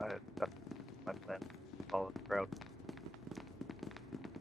I, that's my plan. Follow the crowd.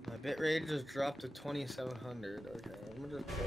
My bitrate just dropped to 2700. Okay, I'm gonna just.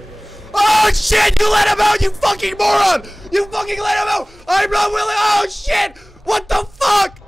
Oh shit! You let him out, you fucking moron! You fucking let him out! I'm not willing. Oh shit! What the fuck?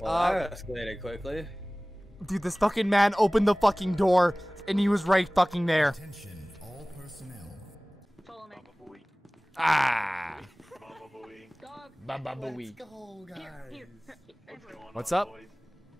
Well, Uh, that escalated quickly. Dude, this fucking man opened the fucking door, and he was right fucking there. Attention, all personnel. Follow me. Ah. Dog. Baba Let's booey. go, guys. Here, here. What's up?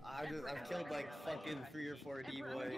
I just, I've killed like fucking three or four D boys,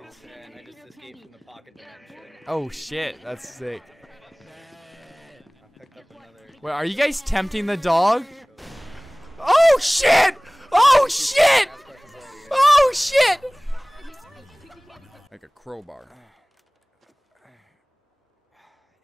and I just escaped from the pocket dimension. Oh shit, that's sick. I picked up another. Wait, are you guys tempting the dog? Oh shit! Oh shit! Oh shit! Like a crowbar.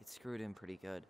It's screwed in pretty good.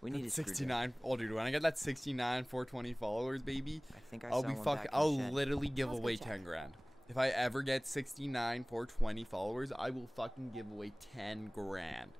We need a 69. Oh, dude, when I get that 69 420 followers, baby, I think I I'll be one fuck. back in the I'll shed. literally give Let's away 10 grand. If I ever get 69 420 followers, I will fucking give away 10 grand.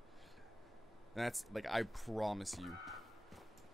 And that's like I promise you.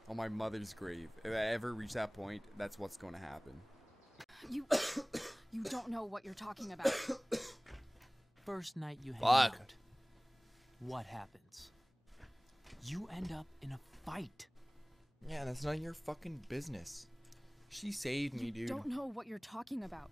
On my mother's grave. If I ever reach that point, that's what's going to happen. You you don't know what you're talking about. First night you hang Fuck. out, what happens? You end up in a fight. Yeah, that's not your fucking business. She saved me, You dude. don't know what you're talking about.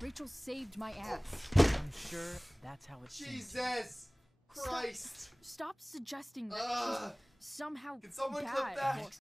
Rachel saved my ass. I'm sure that's how it seems. Jesus Christ. Stop suggesting that Ugh. she's somehow Can someone bad. clip that?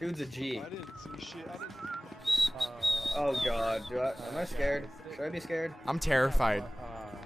Dude's a G. I didn't see shit. I didn't. Uh, oh god, do I, am I scared? Should I be scared? I'm terrified.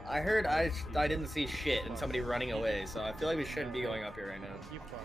I heard I I didn't see shit and somebody running away, so I feel like we shouldn't be going up here right now.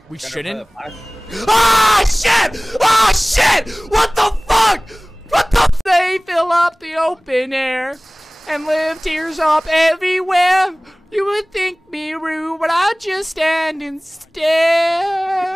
We Gotta shouldn't? put a- I- Ah shit! Ah shit! What the fuck? What the? They fill up the open air and live tears up everywhere. You would think me rude, but I just stand and stare.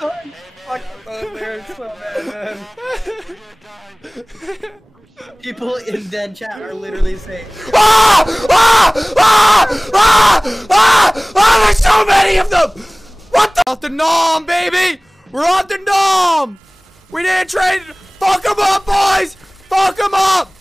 Fuck, oh, they're so bad. People in dead chat are literally saying, ah! Ah! Ah! Ah! Ah! Ah! There's so many of them. What the? Off the nom, baby. We're off the nom. We didn't trade. Fuck them up, boys. Fuck them up.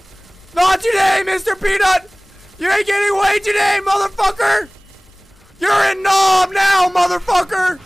Not today, Mr. Peanut. You ain't getting away today, motherfucker. You're in nom now, motherfucker.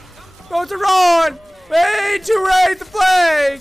Go to run. Hey, to raise the flag.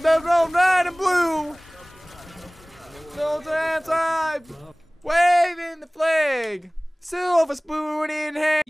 The red and blue. Still dance time. Waving the flag. Silver spoon in hand.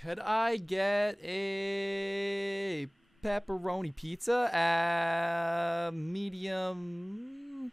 Could I get a pepperoni pizza at medium?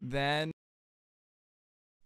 Then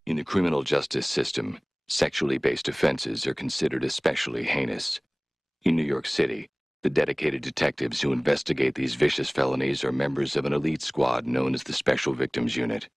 In the criminal justice system, sexually based offenses are considered especially heinous. In New York City, the dedicated detectives who investigate these vicious felonies are members of an elite squad known as the Special Victims Unit.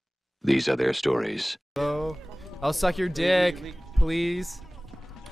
These are their stories. Hello. I'll suck your dick, please.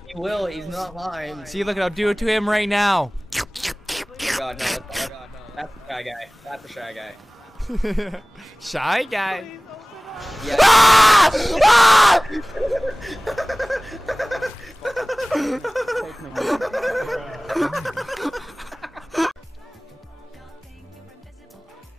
he will, he's not lying. See, look, I'll do it to him right now. Oh god, no, that's, that's, that's the shy guy. That's the shy guy. Shy guy. Oh Yeah. Ah! Ah!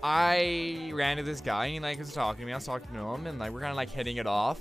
I ran to this guy and he like was talking to me. I was talking to him and like we're kind of like hitting it off.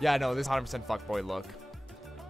Yeah, no, this 100% fuckboy look.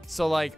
So like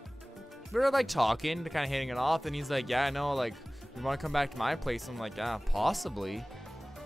we were like talking, kind of hitting it off, and he's like, "Yeah, no, like you want to come back to my place?" I'm like, "Yeah, possibly."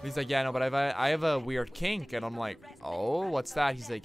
He's like, "Yeah, no, but I've I have a weird kink," and I'm like, "Oh, what's that?" He's like,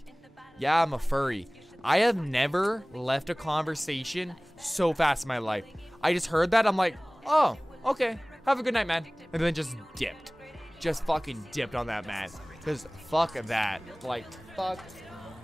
"Yeah, I'm a furry." I have never left a conversation so fast in my life. I just heard that. I'm like, "Oh, okay. Have a good night, man," and then just dipped, just fucking dipped on that man. Cause fuck that, like fuck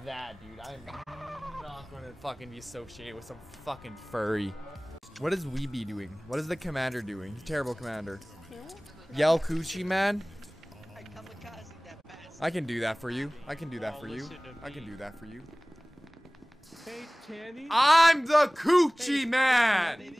that, dude. I'm not gonna fucking be associated with some fucking furry. What is Weeby doing? What is the commander doing? Terrible commander. Yell coochie man. I can do that for you. I can do that for you. I can do that for you. Hey, Tanny. I'm the coochie man.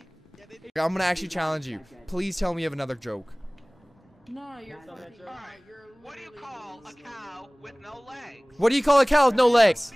I'm gonna actually challenge you. Please tell me you have another joke. No, you're What do you call a cow with no legs? What do you call a cow with no legs?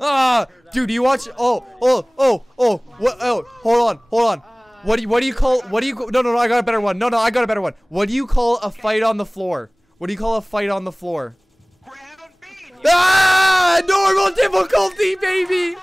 Ah, dude, do you watch? Oh, oh, oh, oh, what? Oh, hold on, hold on. What do you, what do you call what do you no no no I got a better one. No no I got a better one. What do you call a fight on the floor? What do you call a fight on the floor? Ground beef. Ah, normal difficulty, baby.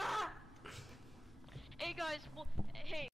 Hey guys, well, hey.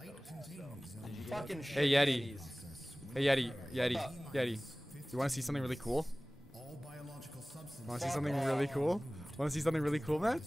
Hey Yeti. Hey Yeti, Yeti, Yeti. You want to see something really cool? Want to see something really cool? Want to see something really cool, man?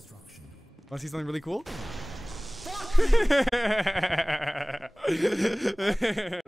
Want to see something really cool?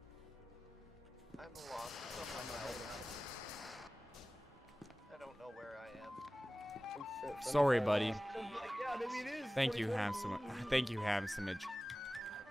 Sorry, buddy. Yeah, maybe. Thank you, do call handsome. it? Thank you, handsome.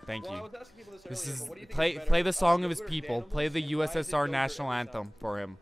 Thank you. was asking people this This is but what do you think play play the song of his people. Play the or why is it USSR national anthem for him.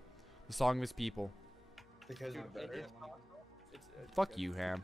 The song of his people. Because it's better. It's, it's Fuck you, Ham.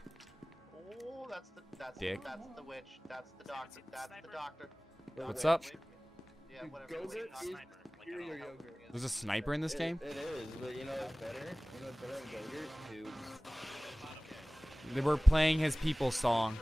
Oh, that's the that's Dick. that's the witch. That's the doctor. That's the doctor. What's up? Yeah, whatever. Is not- There's a sniper in this It- game. It is, but you know what's better? You know what's better than yogurt? Tubes. They were playing his people song.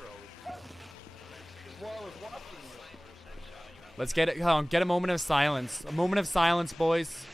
Let's get it. On, get a moment of silence. A moment of silence, boys.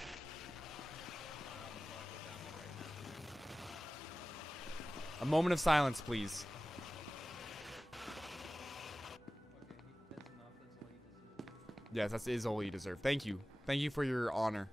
A moment of silence, please. Yes, that is all you deserve. Thank you. Thank you for your honor.